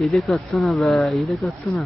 Yedek atsana be, yedek atsana.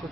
Çok.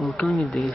Volkan girdi.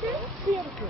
tem cerca.